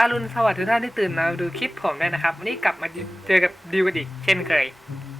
อารุณสวัสดิ์ทุกท่านที่ตื่นมาดูคลิปผมด้วยนะครับ วันนี้กลับมาเจอกับดิวกันอีกเช่นเคย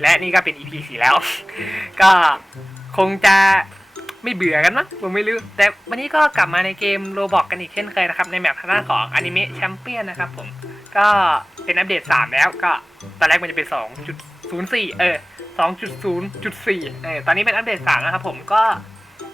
และนี่ก็เป็น EP สี่แล้ว ก็คงจะไม่เบื่อกันมั้งผมไม่รู้ แต่วันนี้ก็กลับมาในเกมโรบอกกันอีกเช่นเคยนะครับ ในแมปทางด้านของอนิเมะแชมเปี้ยนนะครับผม ก็เป็นอัปเดต 3 แล้วก็ตอนแรกมันจะเป็น 2.04 เออ 2.0.4 เออ ตอนนี้เป็นอัปเดต 3 นะครับผมก็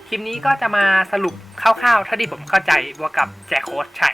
คลิปนี้ก็จะมาสรุปคร่าวๆเท่าที่ผมเข้าใจบวกกับแจกโค้ดใช่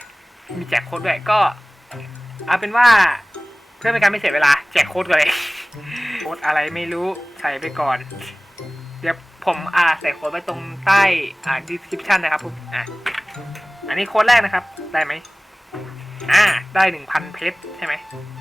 มีแจกโค้ดด้วยก็เอาเป็นว่าเพื่อเป็นการไม่เสียเวลา แจกโค้ดก่อนเลยโค้ดอะไรไม่รู้ใส่ไปก่อน เดี๋ยวผมอ่าใส่โค้ดไว้ตรงใต้อ่า description นะครับผมอะอันนี้โค้ดแรกนะครับ ได้ไหมอ่า ได้หนึ่งพันเพชรใช่ไหม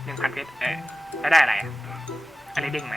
หนึ่งพันเพชรเออแล้วได้อะไรอะอันนี้เด้งไหม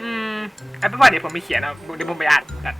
อืมเอาเป็นว่าเดี๋ยวผมไปเขียนเอาเดี๋ยวผมไปอ่านกัน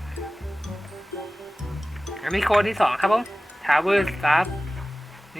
อันนี้โค้ดที่สองครับผม Tower Staff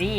นี่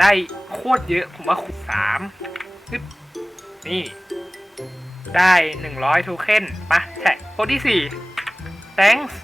ได้โคตรเยอะ ผมว่าคูณสามปึ๊บนี่ ได้หนึ่งร้อยโทเค็นปะใช่โคดที่สี่ thanks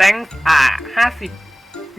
thanks อ่าห้าสิบ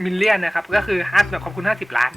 มิลเลียนนะครับ ก็คือห้าแบบขอบคุณห้าสิบล้าน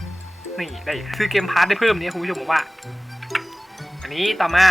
นี่ ได้ซื้อเกมพาร์ทได้เพิ่มเนี่ยคุณผู้ชมผมว่า อันนี้ต่อมา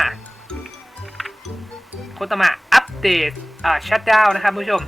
โค้ดต่อมาอัปเดตอ่าชัดดาวนะครับผู้ชม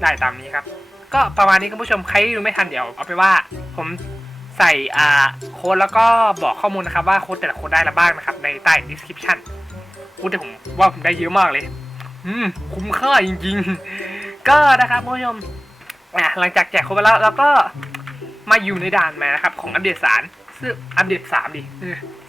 ได้ตามนี้ครับ ก็ประมาณนี้คุณผู้ชมใครที่ดูไม่ทันเดี๋ยวเอาไปว่าผมใส่อ่าโค้ดแล้วก็บอกข้อมูลนะครับ ว่าโค้ดแต่ละโค้ดได้ละบ้างนะครับ ในใต้ description พูดแต่ผมว่าผมได้เยอะมากเลย อืมคุ้มค่าจริง ๆ ก็นะครับคุณผู้ชมอะหลังจากแจกโค้ดไปแล้วเราก็มาอยู่ในด่านมานะครับ ของอัปเดตสารซึ่งอัปเดตสามดิ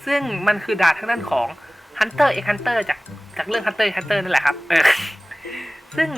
ซึ่งมันคือด่านทางด้านของ Hunter x Hunter จากจากเรื่อง Hunter x Hunter นั่นแหละครับเออซึ่ง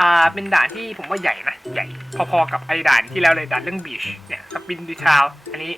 อ่าเป็นด่านที่ผมว่าใหญ่นะใหญ่พอๆกับไอ้ด่านที่แล้วเลยด่านเรื่องบีชเนี่ยสปินดิชาวอันนี้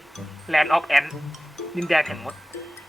Land of Ant ดินแดนแห่งมด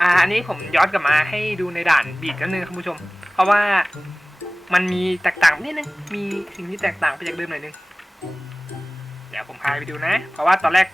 อ่าอันนี้ผมย้อนกลับมาให้ดูในด่านบีชนิดนึงคุณผู้ชม เพราะว่ามันมีแตกต่างนิดนึงมีสิ่งที่แตกต่างไปจากเดิมหน่อยนึงเดี๋ยวผมพาไปดูนะ เพราะว่าตอนแรก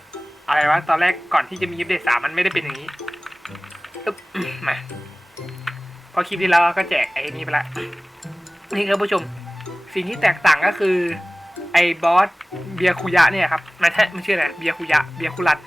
อะไรวะตอนแรกก่อนที่จะมีอัปเดตสามมันไม่ได้เป็นอย่างนี้อึ๊บมาพอคลิปที่แล้วก็แจกไอ้นี่ไปละนี่ครับผู้ชม สิ่งที่แตกต่างก็คือ ไอ้บอสเบียคุยะเนี่ยครับมันใช่มันชื่ออะไรเบียคุยะเบียคุรัน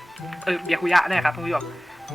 เออเบียคุยะเนี่ยครับท่านผู้ชม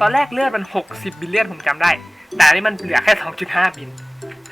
ตอนแรกเลือดมัน 60 บิลเลียนผมจำได้ แต่อันนี้มันเหลือแค่ 2.5 บิน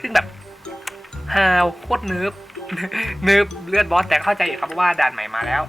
ซึ่งแบบฮาวโคตรเนิร์ฟเนิร์ฟเลือดบอสแต่เข้าใจอยู่ครับเพราะว่าด่านใหม่มาแล้ว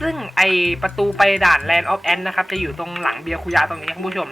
ซึ่งไอประตูไปด่าน Land of Ant นะครับ จะอยู่ตรงหลังเบียคุยะตรงนี้ครับผู้ชม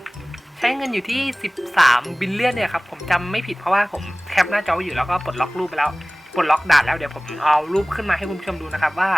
ใช้เงินอยู่ที่ 13 บิลเลียนเนี่ยครับ ผมจำไม่ผิดเพราะว่าผมแคปหน้าจออยู่แล้วก็ปลดล็อกรูปไปแล้ว ปลดล็อกด่านแล้วเดี๋ยวผมเอารูปขึ้นมาให้คุณผู้ชมดูนะครับว่า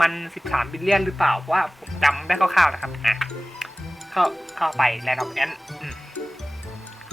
มัน13บิลเลียนหรือเปล่าเพราะว่าผมจำได้คร่าวๆนะครับอะเข้าเข้าไป Land of Ant อืม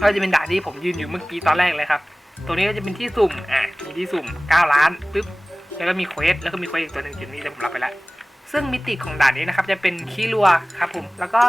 ก็จะเป็นด่านที่ผมยืนอยู่เมื่อกี้ตอนแรกเลยครับ ตัวนี้ก็จะเป็นที่สุ่มอะมีที่สุ่ม 9 ล้านปึ๊บแล้วก็มีเควสแล้วก็มีเควสอีกตัวหนึ่งจุดนี้แต่ผมรับไปแล้วซึ่งมิติของด่านนี้นะครับ จะเป็นคีรัวครับผมแล้วก็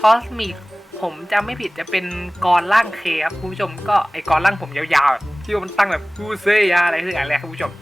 คอสมิกผมจำไม่ผิดจะเป็นกรล่างเคครับคุณผู้ชมก็ไอกรล่างผมยาวๆ ที่ว่ามันตั้งแบบกูเซยาอะไรสักอย่างเลยครับผู้ชม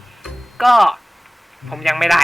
ก็ผมยังไม่ได้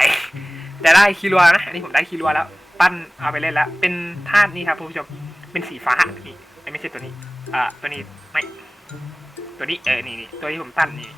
แต่ได้คีรัวนะอันนี้ผมได้คีรัวแล้ว ปั้นเอาไปเล่นแล้ว เป็นธาตุนี่ครับผู้ชม เป็นสีฟ้านี่ไม่ใช่ตัวนี้อ่าตัวนี้ไม่ตัวนี้เออนี่นี่ตัวที่ผมปั้นนี่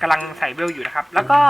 กำลังใส่เวลอยู่นะครับ แล้วก็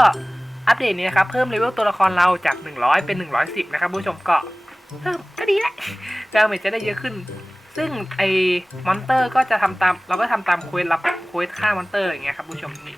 อัปเดตนี้นะครับเพิ่มเลเวลตัวละครเราจาก 100 เป็น 110 นะครับผู้ชมก็เพิ่มก็ดีแหละดาเมจจะได้เยอะขึ้น ซึ่งไอ้มอนเตอร์ก็จะทำตาม เราก็ทำตามเควสรับเควสฆ่ามอนเตอร์อย่างเงี้ยครับผู้ชมนี่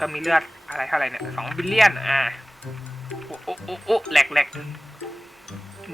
ก็มีเลือดอะไรเท่าไหร่เนี่ยสองบิลเลียนอ่าโอ้โอ้โอ้โอ้แหลกแหลก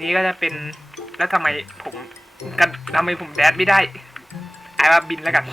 นี่ก็จะเป็นแล้วทำไมผมกันทำไมผมแดดไม่ได้ไอ้ว่าบินแล้วกัน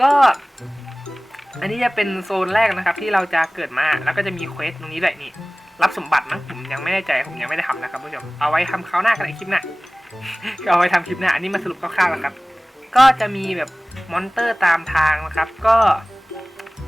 ก็ อันนี้จะเป็นโซนแรกนะครับ ที่เราจะเกิดมาแล้วก็จะมีเควสตรงนี้ด้วยนี่รับสมบัตินะผมยังไม่แน่ใจผมยังไม่ได้ทำนะครับผู้ชมเอาไว้ทำคราวหน้ากันในคลิปหน้า เอาไว้ทำคลิปหน้าอันนี้มาสรุปคร่าวๆแล้วครับ ก็จะมีแบบมอนเตอร์ตามทางนะครับ ก็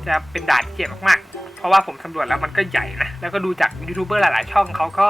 จะเป็นด่านที่เจ็บมากๆ เพราะว่าผมสำรวจแล้วมันก็ใหญ่นะ แล้วก็ดูจากยูทูบเบอร์หลายๆ ช่องเขาก็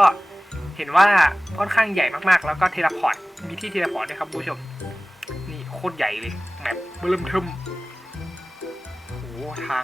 เห็นว่าค่อนข้างใหญ่มากๆ แล้วก็เทเลพอร์ต มีที่เทเลพอร์ตด้วยครับผู้ชม นี่โคตรใหญ่เลยแมปเบิ่มเทิมโอ้โหทาง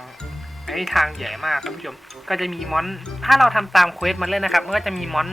ไอ้ทางใหญ่มากครับผู้ชม ก็จะมีมอน ถ้าเราทำตามเควสมันเลยนะครับ มันก็จะมีมอน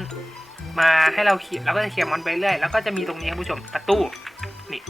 มาให้เราขี่เราก็จะเคลียร์มอนไปเรื่อยแล้วก็จะมีตรงนี้ครับผู้ชมประตูนี่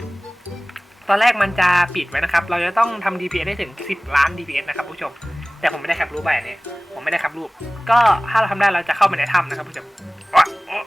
ตอนแรกมันจะปิดไว้นะครับ เราจะต้องทำ DPS ให้ถึง 10 ล้าน DPS นะครับผู้ชม แต่ผมไม่ได้แคปรูปไปอันนี้ผมไม่ได้แคปรูป ก็ถ้าเราทำได้เราจะเข้าไปในถ้ำนะครับผู้ชมโอ๊ยโอ๊ย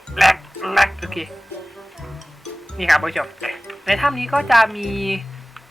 เค นี่ครับผู้ชม ในถ้ำนี้ก็จะมี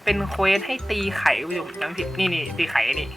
เป็นเควสให้ตีไข่ผู้ชมจำผิดนี่นี่ตีไข่นี่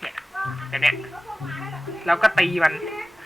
เนี่ยแบบเนี้ยแล้วก็ตีมัน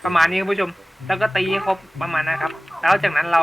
ประมาณนี้คุณผู้ชม แล้วก็ตีครบประมาณนะครับ แล้วจากนั้นเรา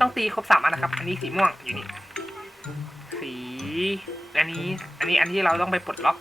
ต้องตีครบสามอันนะครับ อันนี้สีม่วงอยู่นี่ สี อันนี้ อันนี้อันที่เราต้องไปปลดล็อก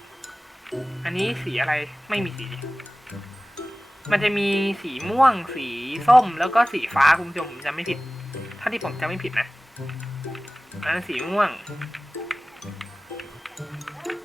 อันนี้สีอะไร ไม่มีสี มันจะมีสีม่วง สีส้ม แล้วก็สีฟ้าคุณผู้ชมผมจำไม่ผิด ถ้าที่ผมจำไม่ผิดนะ อันนั้นสีม่วง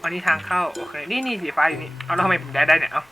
อันนี้ทางเข้า โอเค นี่นี่สีฟ้าอยู่นี่ เอาแล้วทำไมผมได้ได้เนี่ย เอา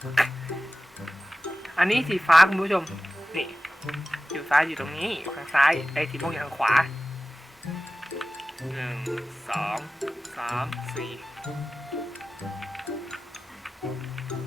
อันนี้สีฟ้าคุณผู้ชม นี่อยู่ซ้ายอยู่ตรงนี้อยู่ข้างซ้ายไอ้สีม่วงอยู่ทางขวาหนึ่งสองสามสี่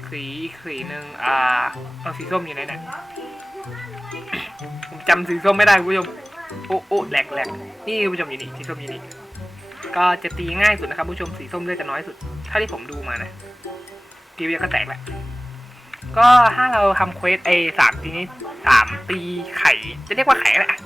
สีสีหนึ่งอ่าเอาสีส้มอยู่ไหนเนี่ยผมจำสีส้มไม่ได้คุณผู้ชมโอ้โอ้แหลกแหลกนี่คุณผู้ชมอยู่นี่สีส้มอยู่นี่ก็จะตีง่ายสุดนะครับผู้ชมสีส้มเลือดจะน้อยสุด ถ้าที่ผมดูมานะตีวีก็แตกแหละ ก็ถ้าเราทำเควสไอสามทีนี้สามตีไข่ จะเรียกว่าไข่แหละ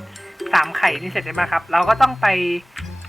สามไข่นี่เสร็จใช่ไหมครับ เราก็ต้องไป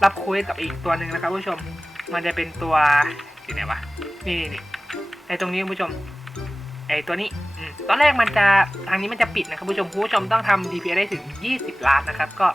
รับเควสกับอีกตัวหนึ่งนะครับผู้ชม มันจะเป็นตัวอยู่ไหนวะนี่นี่นี่ไอตรงนี้ผู้ชมไอตัวนี้ตอนแรกมันจะทางนี้มันจะปิดนะครับผู้ชมผู้ชมต้องทำ DPS ได้ถึง 20 ล้านนะครับ ก็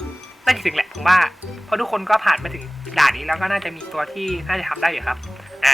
น่าจะถึงแหละผมว่าเพราะทุกคนก็ผ่านมาถึงด่านนี้แล้วก็น่าจะมีตัวที่น่าจะทำได้อยู่ครับอะ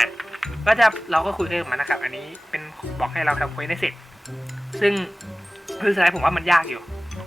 ก็จะเราก็คุยกันมานนะครับ อันนี้เป็นบอกให้เราทำควสได้เสร็จ ซึ่งคือสุดท้ายผมว่ามันยากอยู่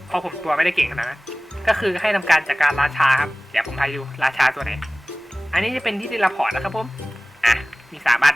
เพราะผมตัวไม่ได้เก่งขนาดนั้นก็คือให้ทำการจัดการราชาครับเดี๋ยวผมพายดูราชาตัวไหน อันนี้จะเป็นที่ทีละพอร์ตนะครับผมอะมีสามอัน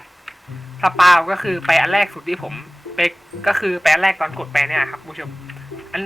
สปาวก็คือไปอันแรกสุดที่ผมไปก็คือไปอันแรกตอนกดไปเนี่ยครับผู้ชมอัน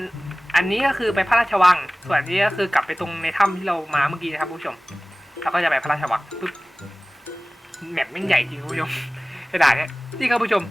อันนี้ก็คือไปพระราชวัง ส่วนนี้ก็คือกลับไปตรงในถ้ำที่เรามาเมื่อกี้นะครับผู้ชม เราก็จะไปพระราชวังปึ๊บ แมปแม่งใหญ่จริงคุณผู้ชมกระดาษเนี่ยนี่ครับผู้ชม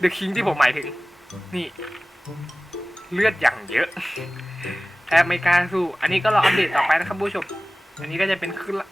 เดอะคิงที่ผมหมายถึง นี่ เลือดอย่างเยอะแทบไม่กล้าสู้ อันนี้ก็รออัปเดตต่อไปนะครับผู้ชม อันนี้ก็จะเป็นคือละ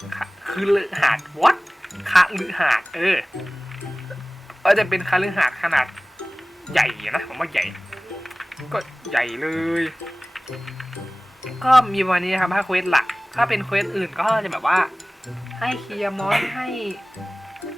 คือลือหาดวัดคาลือหาดเออ ก็จะเป็นคาลือหาดขนาดใหญ่นะผมว่าใหญ่ ก็ใหญ่เลย ก็มีวันนี้ครับถ้าเควสหลัก ถ้าเป็นเควสอื่นก็จะแบบว่า ให้เคลียร์มอสให้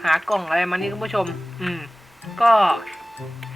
หากล่องอะไรมานี่คุณผู้ชม อืม ก็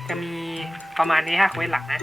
จะมีประมาณนี้ฮะเควสหลักนะ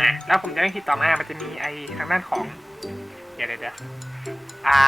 อะแล้วผมจะไม่ผิดต่อมามันจะมีไอทางด้านของเดี๋ยวเดี๋ยวเดี๋ยวอ่า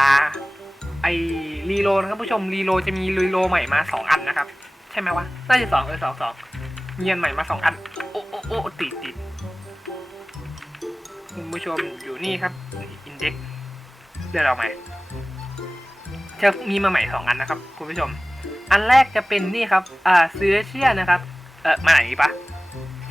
ไอรีโลนะครับผู้ชมรีโลจะมีรีโลใหม่มาสองอันนะครับ ใช่ไหมวะน่าจะสองเออสองสองมีอันใหม่มาสองอัน โอ้โอ้โอ้ติดติดคุณผู้ชมอยู่นี่ครับอินเด็กเดือนออกมาจะมีมาใหม่สองอันนะครับ คุณผู้ชม อันแรกจะเป็นนี่ครับอ่าซีเรเชียนะครับ เออมาไหนนี้ปะ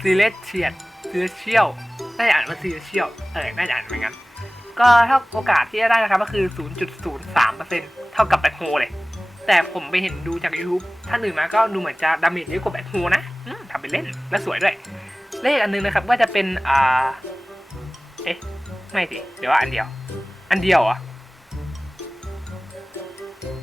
ซีเรเชียซีเรเชียลน่าจะอ่านว่าซีเรเชียลเออน่าจะอ่านเหมือนกันก็ถ้าโอกาสที่จะได้นะครับก็คือ 0.03%เท่ากับแบ็คโฮเลย แต่ผมไปเห็นดูจาก YouTube ท่านอื่นมาก็ดูเหมือนจะดาเมจเยอะกว่าแบ็คโฮนะทำเป็นเล่นและสวยด้วย เลขอันนึงนะครับก็จะเป็นอ่าเอ๊ะ ไม่สิ เดี๋ยวว่าอันเดียว อันเดียวเหรอ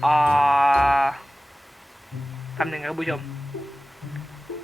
อ่า คำหนึ่งครับผู้ชม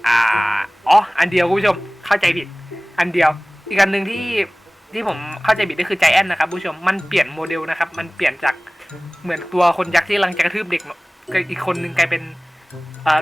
อ่า อ๋อ อันเดียวคุณผู้ชม เข้าใจผิด อันเดียว อีกอันหนึ่งที่ที่ผมเข้าใจผิดก็คือใจแอนนะครับผู้ชม มันเปลี่ยนโมเดลนะครับ มันเปลี่ยนจากเหมือนตัวคนยักษ์ที่กำลังจะกระทืบเด็กก็อีกคนหนึ่งกลายเป็น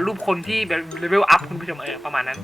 รูปคนที่เลเวลอัพคุณผู้ชมเออประมาณนั้น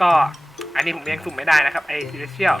ก็อันนี้ผมยังสุ่มไม่ได้นะครับไอซีเชียล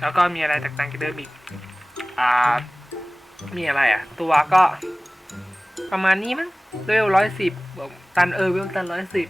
แล้วก็มีอะไรต่างๆกันเดิมอีกอ่ามีอะไรอะ ตัวก็ประมาณนี้มั้ง เวลร้อยสิบตันเออเวลตันร้อยสิบ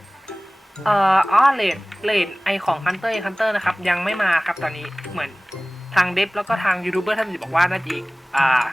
เอ่ออ๋อเลดเลดไอของฮันเตอร์ฮันเตอร์นะครับ ยังไม่มาครับตอนนี้เหมือนทางเดฟแล้วก็ทางยูทูบเบอร์ท่านอื่บอกว่าน่าจะอีกอ่า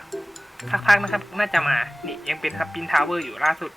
สักพักนะครับ น่าจะมา นี่ยังเป็นสปินทาวเวอร์อยู่ล่าสุด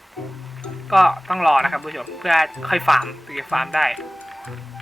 ก็ต้องรอนะครับผู้ชมเพื่อค่อยฟาร์มถึงจะฟาร์มได้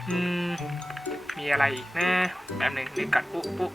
อืม มีอะไรอีกนะแบบหนึ่งนึกกัดปุ๊บปุ๊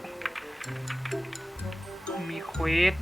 มีเควส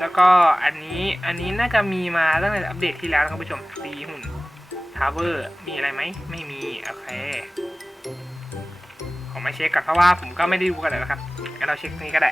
แล้วก็อันนี้อันนี้น่าจะมีมาตั้งแต่อัปเดตที่แล้วนะครับผู้ชมตีหุ่นทาวเวอร์มีอะไรไหมไม่มีโอเคผมมาเช็คก่อนเพราะว่าผมก็ไม่ได้ดูกันเลยนะครับงั้นเราเช็คตรงนี้ก็ได้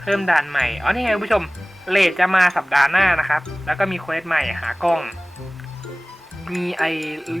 เพิ่มด่านใหม่อ๋อนี่ไงคุณผู้ชมเลทจะมาสัปดาห์หน้านะครับ แล้วก็มีเควสใหม่หากล้อง มีไอ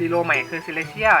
รีโลใหม่คือซิเลเชียล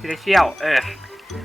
ซิเลเชียลเออ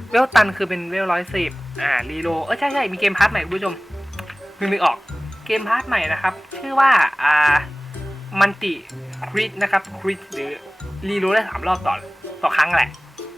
เวลตันคือเป็นเวลร้อยสิบอ่ารีโลเออใช่ใช่มีเกมพาร์ทใหม่คุณผู้ชมเพิ่งนึกออก เกมพาร์ทใหม่นะครับ ชื่อว่าอ่ามันติคริสนะครับคริสหรือรีโลได้สามรอบต่อต่อครั้งแหละ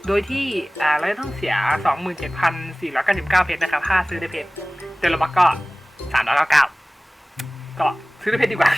โดยที่อ่าเราจะต้องเสีย 27,499 เพชรนะครับค่าซื้อได้เพชรเจอระบักก็399ก็ซื้อได้เพชรดีกว่า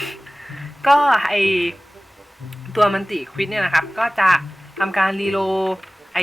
ก็ไอตัวมันติควิดเนี่ยนะครับ ก็จะทำการรีโลไอ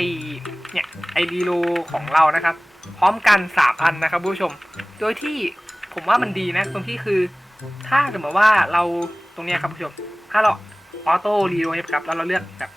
เนี่ยไอรีโลของเรานะครับ พร้อมกัน 3 อันนะครับผู้ชม โดยที่ ผมว่ามันดีนะ ตรงที่คือ ถ้าสมมติว่าเราตรงเนี้ยครับผู้ชม ถ้าเราออโต้รีโลครับแล้วเราเลือกแบบ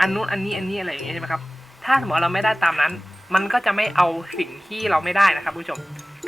อันนู้นอันนี้อันนี้อะไรอย่างเงี้ยใช่ไหมครับ ถ้าสมมติว่าเราไม่ได้ตามนั้น มันก็จะไม่เอาสิ่งที่เราไม่ได้นะครับผู้ชม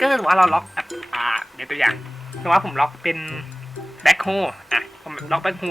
ก็คือสมมติว่าเราล็อกอะอ่าเดี๋ยวตัวอย่างสมมติว่าผมล็อกเป็นแบ็คโฮอะผมล็อกแบ็คโฮ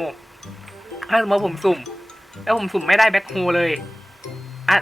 ถ้าสมมติว่าผมสุ่ม แล้วผมสุ่มไม่ได้แบ็คโฮเลย อะ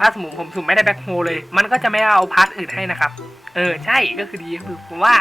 ถ้าสมมติผมสุ่มไม่ได้แบ็คโฮเลย มันก็จะไม่เอาพาร์ทอื่นให้นะครับ เออใช่ก็คือดีคือผมว่า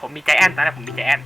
ผมมีใจแอนตอนแรกผมมีใจแอน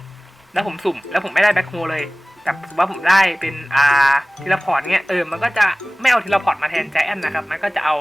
แล้วผมสุ่มแล้วผมไม่ได้แบ็คโฮเลย แต่สมมติว่าผมได้เป็นอ่าทีละพอร์ตเงี้ยเออมันก็จะไม่เอาทีละพอร์ตมาแทนใจแอนนะครับ มันก็จะเอา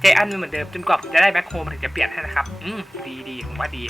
ใจแอนเหมือนเดิมจนกว่าผมจะได้แบ็คโฮมันถึงจะเปลี่ยนให้นะครับอืมดีดีผมว่าดี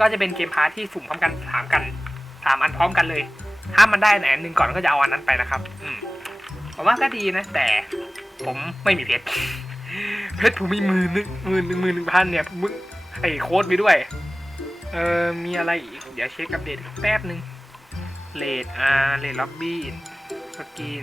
ก็จะเป็นเกมพาร์ทที่สุ่มพร้อมกันสามกันสามอันพร้อมกันเลย ถ้ามันได้ไหนอันหนึ่งก่อนก็จะเอาอันนั้นไปนะครับ อืมผมว่าก็ดีนะแต่ ผมไม่มีเพชร เพชรผมมีหมือนึงหมือหนึ่งหมือหนึ่งพันเนี่ยมึงไอ้โค้ดไปด้วย เออมีอะไรอีก เดี๋ยวเช็คอัปเดตแป๊บหนึ่งเลดอ่าเลดล็อบบี้สกรีน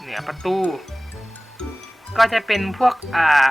เหนือประตู ก็จะเป็นพวกอ่า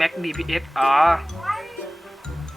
Mac DPS อ๋อ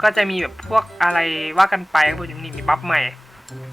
ก็จะมีแบบพวกอะไรว่ากันไปครับผมนี่มีบัฟใหม่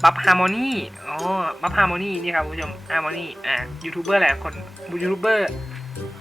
บัฟฮาร์โมนีอ๋อบัฟฮาร์โมนีนี่ครับผู้ชมฮาร์โมนีอ่ายูทูบเบอร์หลายคนยูทูบเบอร์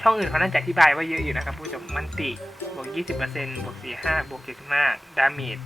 ช่องอื่นเขาน่าจะอธิบายไว่าเยอะอยู่นะครับผู้ชมมันติบวก 20%บวก 45 บวก 75 ดาเมจ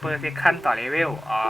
เปอร์เซคันต่อเลเวล อ๋อ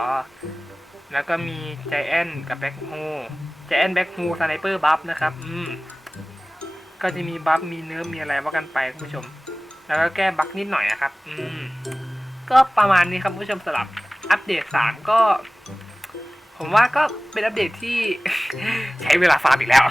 แล้วก็มีใจแอนกับแบ็คโฮใจแอนแบ็คโฮสไนเปอร์บัฟนะครับ อืม ก็จะมีบัฟ มีเนื้อมีอะไรว่ากันไปคุณผู้ชม แล้วก็แก้บั๊กนิดหน่อยนะครับ อืม ก็ประมาณนี้ครับผู้ชมสำหรับ อัปเดต3ก็ ผมว่าก็เป็นอัปเดตที่ ใช้เวลาฟาร์มอีกแล้ว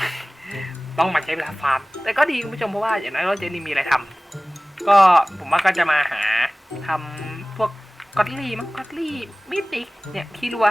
ต้องมาใช้เวลาฟาร์ม แต่ก็ดีคุณผู้ชมเพราะว่าอย่างน้อยเราเจนี่มีอะไรทำก็ผมว่าก็จะมาหาทำพวกกอตลี่มั้งกอตลี่มิติกเนี่ยคีรัว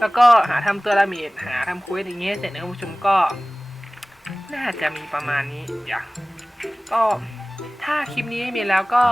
แล้วก็หาทำตัวดาเมจหาทำคุยอย่างเงี้ยเสร็จนะคุณผู้ชมก็ น่าจะมีประมาณนี้อย่างก็ถ้าคลิปนี้ไม่มีแล้วก็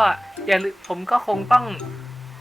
อย่าลืมผมก็คงต้อง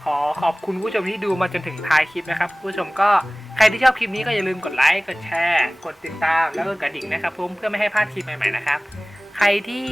ขอขอบคุณผู้ชมที่ดูมาจนถึงท้ายคลิปนะครับ ผู้ชมก็ใครที่ชอบคลิปนี้ก็อย่าลืมกดไลค์กดแชร์กดติดตามแล้วก็กระดิ่งนะครับผมเพื่อไม่ให้พลาดคลิปใหม่ๆนะครับ ใครที่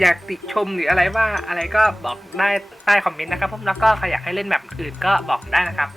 อยากติชมหรืออะไรว่าอะไรก็บอกได้ใต้คอมเมนต์นะครับผมแล้วก็ใครอยากให้เล่นแบบอื่นก็บอกได้นะครับ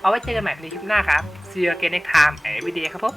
เอาไว้เจอกันใหม่ในคลิปหน้าครับ See you again next time every day ครับผม